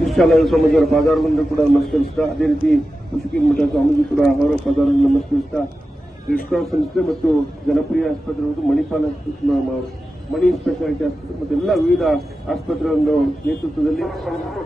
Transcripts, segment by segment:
ವಿಶ್ವಾಲಯ ಸ್ವಾಮೀಜಿಯವರ ಪಾದಾರವನ್ನು ಕೂಡ ನಮಸ್ಕರಿಸ್ತಾ, ಅದೇ ರೀತಿ ಮುಸುಕಿ ಮಠ ಸ್ವಾಮೀಜಿ ಕೂಡ ಅವರ ಪಾದಾರವನ್ನು ನಮಸ್ಕರಿಸ್ತಾ ರೆಡ್ ಸಂಸ್ಥೆ ಮತ್ತು ಜನಪ್ರಿಯ ಆಸ್ಪತ್ರೆ ಮತ್ತು ಮಣಿಪಾಲ ಆಸ್ಪತ್ರೆ ಮಣಿ ಸ್ಪೆಷಾಲಿಟಿ ಆಸ್ಪತ್ರೆ ಮತ್ತು ಎಲ್ಲ ವಿವಿಧ ಆಸ್ಪತ್ರೆ ಒಂದು ನೇತೃತ್ವದಲ್ಲಿ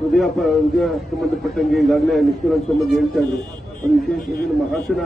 ಹೃದಯ ಹೃದಯ ಸಂಬಂಧಪಟ್ಟಂಗೆ ಈಗಾಗಲೇ ನಿಶ್ಚಿರಾಜ್ ಸಂಬಂಧ ಹೇಳ್ತಾ ಇದ್ರು. ಅದು ವಿಶೇಷವಾಗಿ ನಮ್ಮ ಹಾಸನ,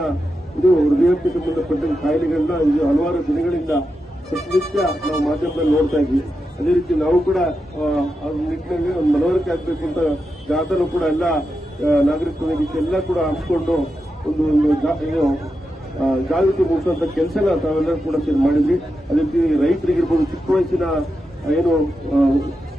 ಇದು ಹೃದಯಕ್ಕೆ ಸಂಬಂಧಪಟ್ಟಂಗೆ ಕಾಯಿಲೆಗಳನ್ನ ಇದು ಹಲವಾರು ದಿನಗಳಿಂದ ಪ್ರತಿನಿತ್ಯ ನಾವು ಮಾಧ್ಯಮದಲ್ಲಿ ನೋಡ್ತಾ ಇದ್ವಿ. ಅದೇ ರೀತಿ ನಾವು ಕೂಡ ನಿಟ್ಟಿನಲ್ಲಿ ಒಂದು ಮನವರಿಕೆ ಆಗಬೇಕು ಅಂತ ಜಾಥಾನು ಕೂಡ ಎಲ್ಲ ನಾಗರಿಕ ಎಲ್ಲ ಕೂಡ ಹಂಚಿಕೊಂಡು ಒಂದು ಒಂದು ಏನು ಜಾಗೃತಿ ಮೂಡಿಸುವಂತ ಕೆಲಸನ ತಾವೆಲ್ಲರೂ ಕೂಡ ಸೇರಿ ಮಾಡಿದ್ವಿ ಅದೇ ರೀತಿ ರೈತರಿಗಿರ್ಬೋದು, ಚಿಕ್ಕ ವಯಸ್ಸಿನ ಏನು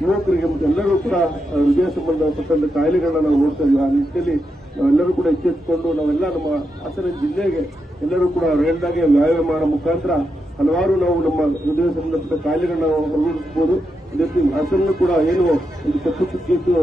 ಯುವಕರಿಗೆ ಮತ್ತು ಎಲ್ಲರೂ ಕೂಡ ಹೃದಯ ಸಂಬಂಧಪಟ್ಟಂತ ಕಾಯಿಲೆಗಳನ್ನ ನಾವು ನೋಡ್ತಾ ಇದ್ವಿ ಆ ನಿಟ್ಟಿನಲ್ಲಿ ನಾವೆಲ್ಲರೂ ಕೂಡ ಎಚ್ಚೆತ್ತುಕೊಂಡು ನಾವೆಲ್ಲ ನಮ್ಮ ಹಾಸನ ಜಿಲ್ಲೆಗೆ ಎಲ್ಲರೂ ಕೂಡ ರೈಲ್ದಾಗೆ ವ್ಯಾಯಾಮ ಮಾಡೋ ಮುಖಾಂತರ ಹಲವಾರು ನಾವು ನಮ್ಮ ಹೃದಯ ಸಂಬಂಧಪಟ್ಟ ಕಾಯಿಲೆಗಳನ್ನ ನಾವು ಅನುಭವಿಸಬಹುದು. ಇದೇ ರೀತಿ ಕೂಡ ಏನು ಒಂದು ಕಪ್ಪು ಚುಕ್ಕಿತ್ತು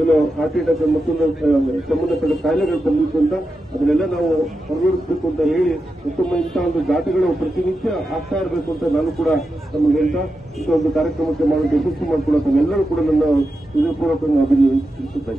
ಏನು ಹಾರ್ಟ್ ಅಟ್ಯಾಕ್ ಮತ್ತೊಂದು ಸಂಬಂಧಪಟ್ಟ ಕಾಯಿಲೆಗಳು ಬಂದಿತ್ತು ಅಂತ ಅದನ್ನೆಲ್ಲ ನಾವು ಅನುಭವಿಸಬೇಕು ಅಂತ ಹೇಳಿ ಉತ್ತಮ ಇಂಥ ಒಂದು ಜಾತಿಗಳು ಪ್ರತಿನಿತ್ಯ ಆಗ್ತಾ ಇರಬೇಕು ಅಂತ ನಾನು ಕೂಡ ನಮಗೆ ಹೇಳ್ತಾ ಇಂಥ ಒಂದು ಕಾರ್ಯಕ್ರಮಕ್ಕೆ ಮಾಡೋದು ಯಶಸ್ಸು ಮಾಡಿಕೊಳ್ಳೋ ಎಲ್ಲರೂ ಕೂಡ ನನ್ನ ಹೃದಯಪೂರ್ವಕ ಅಭಿನಂದಿಸುತ್ತಾ